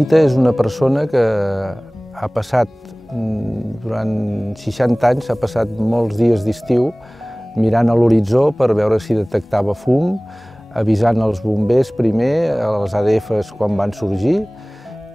L'Anita és una persona que ha passat, mm, durant 60 anys, ha passat molts dies d'estiu mirant a l'horitzó per veure si detectava fum, avisant els bombers primer, a les ADFs quan van sorgir,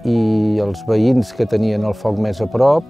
i els veïns que tenien el foc més a prop,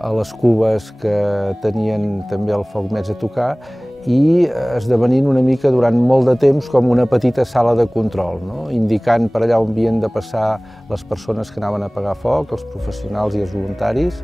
a les cubes que tenien també el foc més a tocar, i esdevenint una mica durant molt de temps com una petita sala de control, no? indicant per allà on havien de passar les persones que anaven a apagar foc, els professionals i els voluntaris,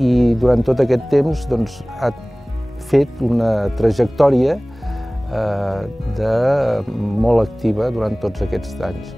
i durant tot aquest temps doncs, ha fet una trajectòria eh, de, molt activa durant tots aquests anys.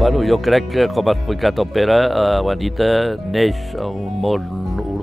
Bueno, jo crec que, com ha explicat el Pere, eh, l'Anita neix en un món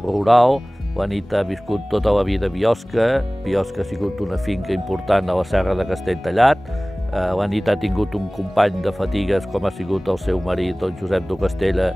rural, l'Anita ha viscut tota la vida a Biosca, Biosca ha sigut una finca important a la serra de Castelltallat, eh, l'Anita ha tingut un company de fatigues com ha sigut el seu marit, el Josep de Castella,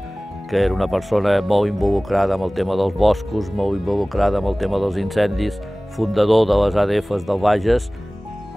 que era una persona molt involucrada amb el tema dels boscos, molt involucrada amb el tema dels incendis, fundador de les ADFs del Bages,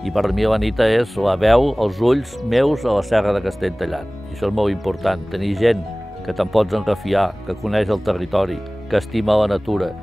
i per mi l'Anita és la veu, els ulls meus a la serra de Castelltallat. I això és molt important, tenir gent que te'n pots enrefiar, que coneix el territori, que estima la natura,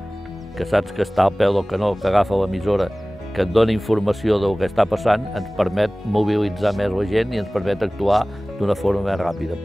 que saps que està al peu del canó, que agafa l'emissora, que et dona informació del que està passant, ens permet mobilitzar més la gent i ens permet actuar d'una forma més ràpida.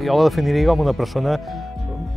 Jo la definiria com una persona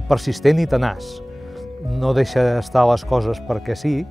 persistent i tenaç. No deixa estar les coses perquè sí,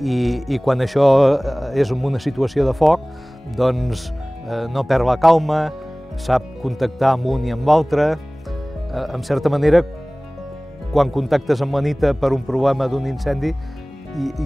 i, i quan això eh, és en una situació de foc, doncs eh, no perd la calma, sap contactar amb un i amb l'altre. Eh, en certa manera, quan contactes amb l'Anita per un problema d'un incendi,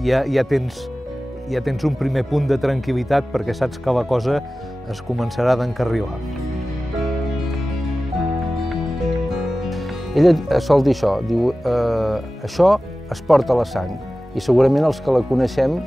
ja, ja, tens, ja tens un primer punt de tranquil·litat perquè saps que la cosa es començarà a Ella sol dir això, diu, eh, això es porta a la sang i segurament els que la coneixem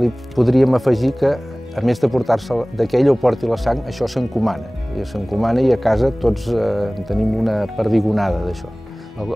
li podríem afegir que a més de portar-se d'aquell o porti la sang, això s'encomana. I s'encomana i a casa tots eh, tenim una perdigonada d'això.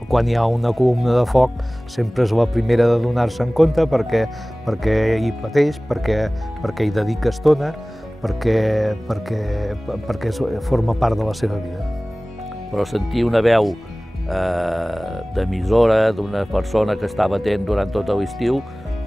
Quan hi ha una columna de foc sempre és la primera de donar-se en compte perquè, perquè hi pateix, perquè, perquè hi dedica estona, perquè, perquè, perquè forma part de la seva vida. Però sentir una veu eh, d'emissora, d'una persona que estava atent durant tot l'estiu.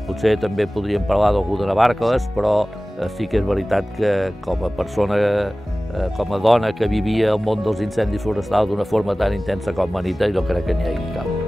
Potser també podríem parlar d'algú de Navarcles, però eh, sí que és veritat que com a persona, eh, com a dona que vivia el món dels incendis forestals d'una forma tan intensa com Manita, jo crec que n'hi ha cap.